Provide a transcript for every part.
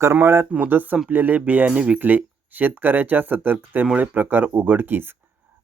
करमाळ्यात मुदत संपलेले बियाणे विकले. शेतकऱ्याच्या सतर्कतेमुळे प्रकार उघडकीस.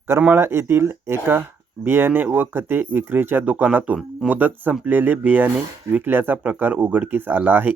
करमाळा येथील एका बियाणे व खते विक्रीच्या दुकानातून मुदत संपलेले बियाणे विकल्याचा प्रकार उघडकीस आला आहे.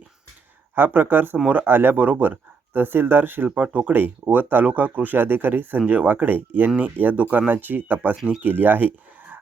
हा प्रकार समोर आल्याबरोबर तहसीलदार शिल्पा ठोकळे व तालुका कृषी अधिकारी संजय वाकडे यांनी या दुकानाची तपासणी केली आहे.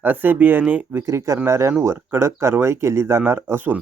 असे बियाणे विक्री करणाऱ्यांवर कडक कारवाई केली जाणार असून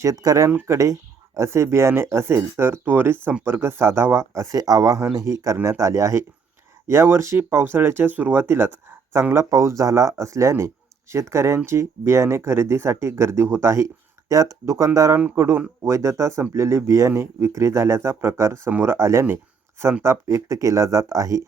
शेतकऱ्यांकडे असे बियाणे असेल तर त्वरित संपर्क साधावा असे आवाहनही करण्यात आले आहे. यावर्षी पावसाळ्याच्या सुरुवातीलाच चांगला पाऊस झाला असल्याने शेतकऱ्यांची बियाणे खरेदीसाठी गर्दी होत आहे. त्यात दुकानदारांकडून वैधता संपलेली बियाणे विक्री झाल्याचा प्रकार समोर आल्याने संताप व्यक्त केला जात आहे.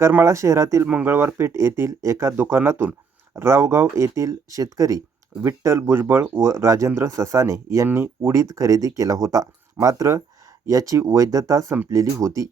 करमाळा शहरातील मंगळवार पेठ येथील एका दुकानातून रावगाव येथील शेतकरी विठ्ठल भुजबळ व राजेंद्र ससाने यांनी उडीद खरेदी केला होता. मात्र याची वैधता संपलेली होती.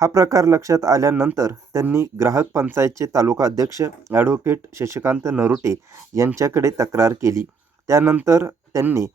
हा प्रकार लक्षात आल्यानंतर त्यांनी ग्राहक पंचायतचे तालुका अध्यक्ष ॲडव्होकेट शशिकांत नरोटे यांच्याकडे तक्रार केली. त्यानंतर त्यांनी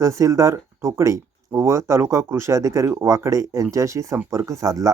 तहसीलदार ठोकळे व तालुका कृषी अधिकारी वाकडे यांच्याशी संपर्क साधला.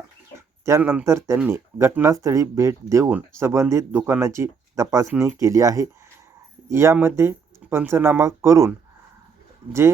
त्यानंतर त्यांनी घटनास्थळी भेट देऊन संबंधित दुकानाची तपासणी केली आहे. यामध्ये पंचनामा करून जे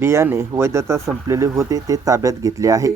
बियाणे वैधता संपलेले होते ते ताब्यात घेतले आहे.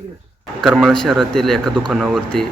करमाळा शहरातील एका दुकानावरती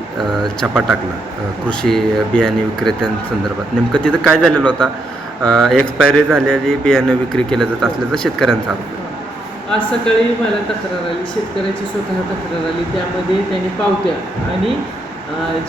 छापा टाकला. कृषी बियाणे विक्रेत्यांसंदर्भात नेमकं तिथं काय झालेलं होता? एक्सपायरी झालेली बियाणे विक्री केल्या जात असल्याचा शेतकऱ्यांचा. आज सकाळी मला तक्रार आली. शेतकऱ्याची स्वतः तक्रार आली. त्यामध्ये त्यांनी पावत्या आणि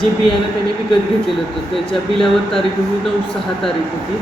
जे बियाणं त्यांनी विकत घेतलेलं होतं त्याच्या बिलावर तारीख होती नऊ सहा तारीख होती.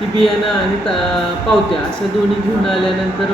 ती बियाणं आणि ता पावत्या अशा दोन्ही घेऊन आल्यानंतर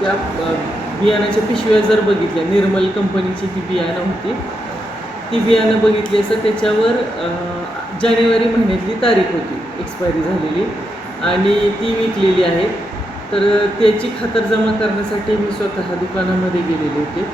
त्या बियाणाच्या पिशव्या जर बघितल्या निर्मल कंपनीची ती बियाणं होती. ती बियाणं बघितली असं त्याच्यावर जानेवारी महिन्यातली तारीख होती एक्सपायरी झालेली. आणि ती विकलेली आहे. तर त्याची खातरजमा करण्यासाठी मी स्वतः दुकानामध्ये गेलेले होते.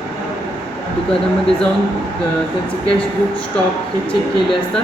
दुकानामध्ये जाऊन त्यांचे कॅशबुक स्टॉक हे चेक केले असता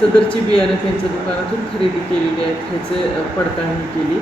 सदरची बियाणं त्यांच्या दुकानातून खरेदी केलेली आहेत ह्याचे पडताळणी केली.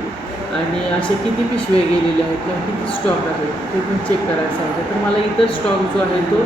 आणि अशा किती पिशव्या गेलेल्या आहेत किंवा किती स्टॉक आहे ते पण चेक करायला सांगितलं तर मला इतर स्टॉक जो आहे तो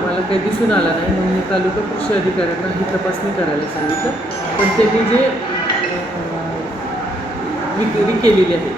मला काही दिसून आला नाही. म्हणून मी तालुका कृषी अधिकाऱ्यांना ही तपासणी करायला सांगितलं. पण त्यांनी जे विक्री केलेली आहे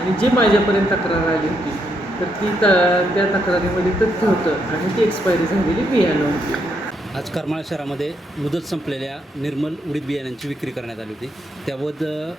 आणि जे माझ्यापर्यंत तक्रार आली होती तर ती त त्या तक्रारीमध्ये तथ्य होतं आणि ती एक्सपायरी झालेली बियाणं होती. आज करमाळा शहरामध्ये मुदत संपलेल्या निर्मल उडीद बियाण्यांची विक्री करण्यात आली होती. त्याबद्दल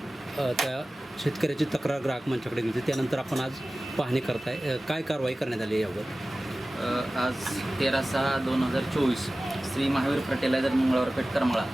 त्या शेतकऱ्याची तक्रार ग्राहक मंचाकडे गेली होती. त्यानंतर आपण आज पाहणी करताय. काय कारवाई करण्यात आली आहे यावर आज तेरा सहा दोन हजार चोवीस श्री महावीर फर्टिलायझर मंगळवारपेठ करमाळा.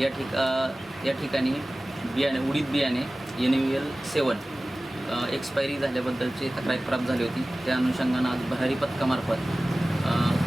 या ठिक या ठिकाणी बियाणे उडीद बियाणे N V L seven expiry झाल्याबद्दलची तक्रार प्राप्त झाली होती. त्या अनुषंगानं आज भरारी पथकामार्फत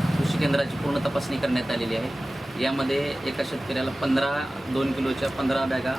केंद्राची पूर्ण तपासणी करण्यात आलेली आहे. यामध्ये एका शेतकऱ्याला पंधरा दोन किलोच्या पंधरा बॅगा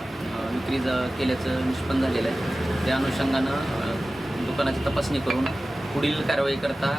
विक्री ज केल्याचं निष्पन्न झालेलं आहे. त्या अनुषंगानं दुकानाची तपासणी करून पुढील कारवाईकरता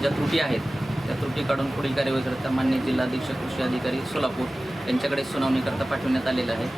ज्या त्रुटी आहेत त्या त्रुटी काढून पुढील कारवाईकरता मान्य जिल्हा अधीक्षक कृषी अधिकारी सोलापूर यांच्याकडे सुनावणीकरता पाठवण्यात आलेलं आहे.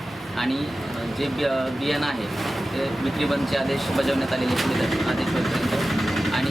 आणि जे बि बियाणं आहे ते विक्री बंदचे आदेश बजावण्यात आलेले आहेत. आदेश आणि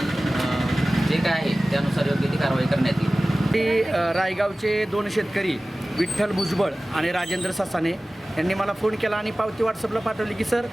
जे काय आहे त्यानुसार योग्य ती कारवाई करण्यात येईल. त्यासाठी रायगावचे दोन शेतकरी विठ्ठल भुजबळ आणि राजेंद्र ससाने यांनी मला फोन केला आणि पावती व्हॉट्सअपला पाठवली की सर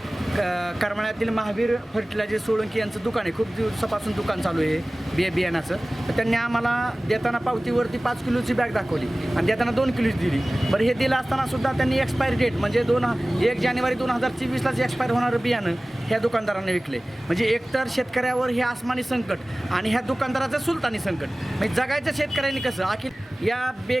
करमाळ्यातील महावीर फर्टिलायझर सोळंकी यांचं दुकान आहे. खूप दिवसापासून दुकान चालू आहे बिया बियाणाचं तर त्यांनी आम्हाला देताना पावतीवरती पाच किलोची बॅग दाखवली आणि देताना दोन किलोची दिली. बरं हे दिलं असताना सुद्धा त्यांनी एक्सपायरी डेट म्हणजे दोन एक जानेवारी दोन हजार चोवीसलाच एक्सपायर होणारं बियाणं ह्या दुकानदारांनी विकले. म्हणजे एकतर शेतकऱ्यावर हे आसमानी संकट आणि ह्या दुकानदाराचं सुलतानी संकट. म्हणजे जगायचं शेतकऱ्यांनी कसं? अखिल या बे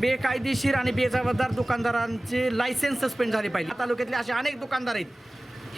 बेकायदेशीर आणि बेजबाबदार दुकानदारांचे लायसेन्स सस्पेंड झाले पाहिजे. तालुक्यातले असे अनेक दुकानदार आहेत.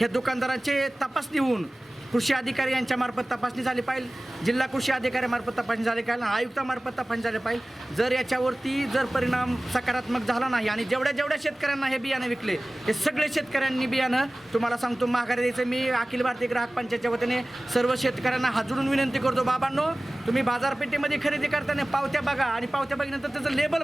ह्या दुकानदारांचे तपासणी होऊन कृषी अधिकारी यांच्यामार्फत तपासणी झाली पाहिजे जिल्हा कृषी अधिकाऱ्यामार्फत तपासणी झाली पाहिजे आयुक्तामार्फत तपासणी झाली पाहिजे. जर याच्यावरती जर परिणाम सकारात्मक झाला नाही आणि जेवढ्या जेवढ्या शेतकऱ्यांना हे बियाणं विकले हे सगळे शेतकऱ्यांनी बियाणं तुम्हाला सांगतो महागारी द्यायचं. मी अखिल भारतीय ग्राहक पंचायतच्या वतीने सर्व शेतकऱ्यांना हात विनंती करतो बाबांनो तुम्ही बाजारपेठेमध्ये खरेदी करताना पावत्या बघा आणि पावत्या बघितल्यानंतर त्याचं लेबल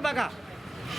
बघा.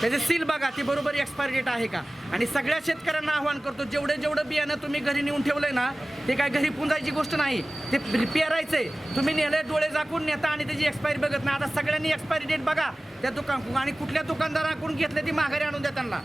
त्याचे सील बघा ती बरोबर एक्सपायरी डेट आहे का? आणि सगळ्या शेतकऱ्यांना आव्हान करतो जेवढं जेवढं बियाणं तुम्ही घरी नेऊन ठेवलंय ना ते काय घरी पुंजायची गोष्ट नाही. ते पेरायचंय. तुम्ही नेले डोळे झाकून नेता आणि त्याची एक्सपायरी बघत नाही. आता सगळ्यांनी एक्सपायरी डेट बघा. त्या दुकान आणि कुठल्या दुकानदाराकडून घेतलं ती माघारी आणून द्या त्यांना.